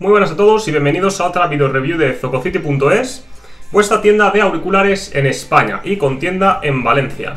Muy buenas a todos y bienvenidos a otra video review de Zococity.es, vuestra tienda de auriculares en España y con tienda en Valencia.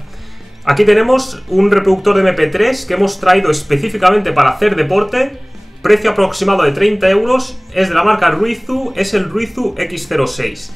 Aquí tenemos un reproductor de MP3 que hemos traído específicamente para hacer deporte, precio aproximado de 30 euros, es de la marca Ruizu, es el Ruizu X06.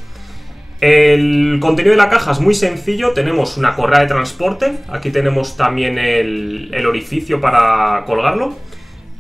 El contenido de la caja es muy sencillo, tenemos una correa de transporte, aquí tenemos también el, el orificio para colgarlo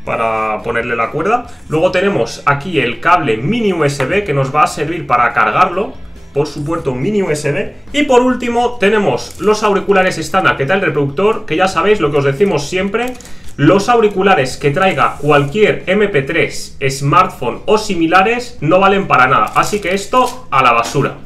para ponerle la cuerda. Luego tenemos aquí el cable mini USB que nos va a servir para cargarlo por su puerto mini USB. Y por último tenemos los auriculares estándar que trae el reproductor, que ya sabéis lo que os decimos siempre. Los auriculares que traiga cualquier MP3, smartphone o similares no valen para nada. Así que esto a la basura.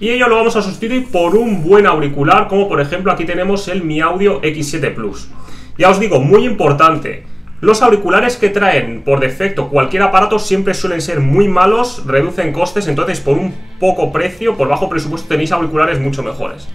Y ello lo vamos a sustituir por un buen auricular, como por ejemplo aquí tenemos el Mi Audio X7 Plus. Ya os digo, muy importante, los auriculares que traen por defecto cualquier aparato siempre suelen ser muy malos, reducen costes, entonces por un poco precio, por bajo presupuesto tenéis auriculares mucho mejores.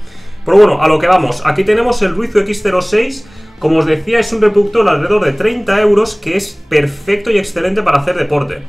Pero bueno, a lo que vamos, aquí tenemos el Ruizu X06, como os decía es un reproductor alrededor de 30 euros que es perfecto y excelente para hacer deporte.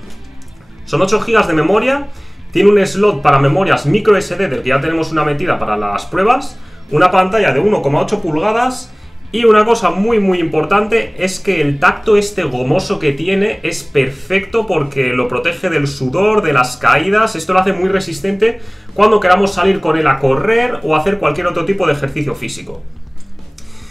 Son 8 GB de memoria, tiene un slot para memorias micro SD del que ya tenemos una metida para las pruebas, una pantalla de 1,8 pulgadas y una cosa muy muy importante es que el tacto este gomoso que tiene es perfecto porque lo protege del sudor, de las caídas, esto lo hace muy resistente cuando queramos salir con él a correr o hacer cualquier otro tipo de ejercicio físico.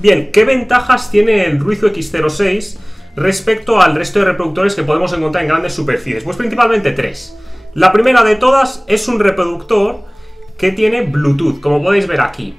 Bien, ¿qué ventajas tiene el Ruizu X06 respecto al resto de reproductores que podemos encontrar en grandes superficies? Pues principalmente tres. La primera de todas es un reproductor que tiene Bluetooth, como podéis ver aquí.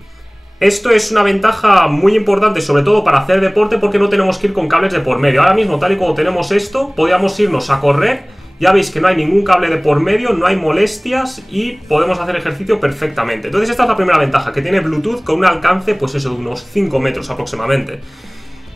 Esto es una ventaja muy importante, sobre todo para hacer deporte, porque no tenemos que ir con cables de por medio. Ahora mismo, tal y como tenemos esto, podríamos irnos a correr. Ya veis que no hay ningún cable de por medio, no hay molestias y podemos hacer ejercicio perfectamente. Entonces esta es la primera ventaja, que tiene Bluetooth con un alcance, pues eso, de unos 5 metros aproximadamente.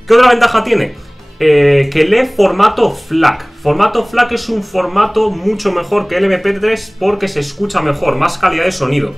¿Qué otra ventaja tiene? Eh, que lee formato FLAC. Formato FLAC es un formato mucho mejor que el MP3 porque se escucha mejor, más calidad de sonido.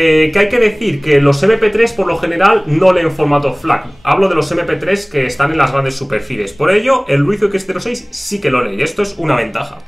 Eh, que hay que decir que los MP3 por lo general no leen formato FLAC. Hablo de los MP3 que están en las grandes superficies. Por ello, el Ruizu X06 sí que lo lee y esto es una ventaja.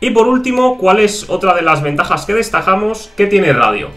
Y por último, ¿cuál es otra de las ventajas que destacamos? Que tiene radio.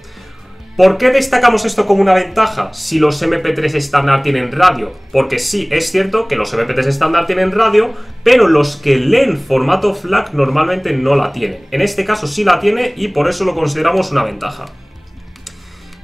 ¿Por qué destacamos esto como una ventaja si los MP3 estándar tienen radio? Porque sí, es cierto que los MP3 estándar tienen radio, pero los que leen formato FLAC normalmente no la tienen. En este caso sí la tiene y por eso lo consideramos una ventaja.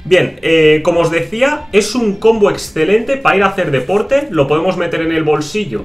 Bien, eh, como os decía, es un combo excelente para ir a hacer deporte, lo podemos meter en el bolsillo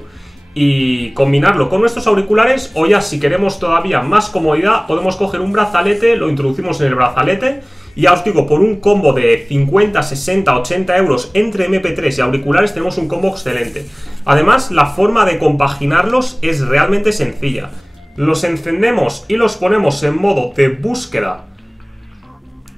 y combinarlo con nuestros auriculares o ya si queremos todavía más comodidad podemos coger un brazalete, lo introducimos en el brazalete y ya os digo, por un combo de 50, 60, 80 euros entre MP3 y auriculares tenemos un combo excelente. Además, la forma de compaginarlos es realmente sencilla. Los encendemos y los ponemos en modo de búsqueda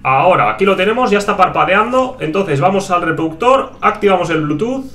Ahora, aquí lo tenemos, ya está parpadeando. Entonces vamos al reproductor, activamos el Bluetooth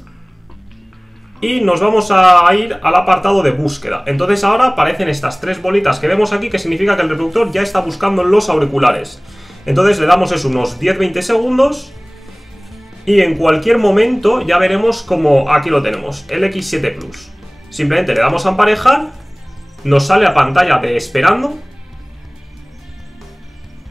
Y nos vamos a ir al apartado de búsqueda. Entonces ahora aparecen estas tres bolitas que vemos aquí Que significa que el reproductor ya está buscando los auriculares. Entonces le damos eso unos 10-20 segundos Y en cualquier momento ya veremos como aquí lo tenemos El X7 Plus. Simplemente le damos a emparejar Nos sale a pantalla de esperando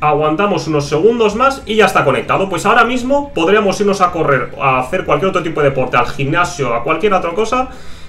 aguantamos unos segundos más y ya está conectado. Pues ahora mismo podríamos irnos a correr, a hacer cualquier otro tipo de deporte, al gimnasio, a cualquier otra cosa,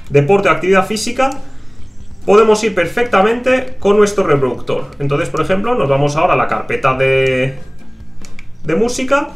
deporte o actividad física, podemos ir perfectamente con nuestro reproductor. Entonces, por ejemplo, nos vamos ahora a la carpeta de, de música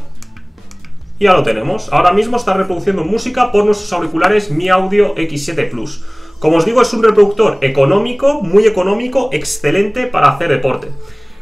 y ya lo tenemos. Ahora mismo está reproduciendo música por nuestros auriculares Mi Audio X7 Plus. Como os digo, es un reproductor económico, muy económico, excelente para hacer deporte.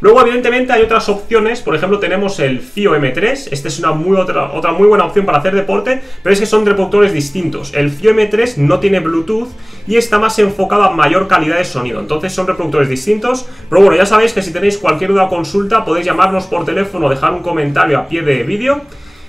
Luego, evidentemente, hay otras opciones. Por ejemplo, tenemos el FIO M3. Esta es una muy otra, otra muy buena opción para hacer deporte, pero es que son reproductores distintos. El FIO M3 no tiene Bluetooth y está más enfocado a mayor calidad de sonido. Entonces son reproductores distintos. Pero bueno, ya sabéis que si tenéis cualquier duda o consulta, podéis llamarnos por teléfono o dejar un comentario a pie de vídeo.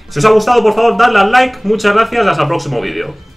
Si os ha gustado, por favor, dadle al like. Muchas gracias. Hasta el próximo vídeo.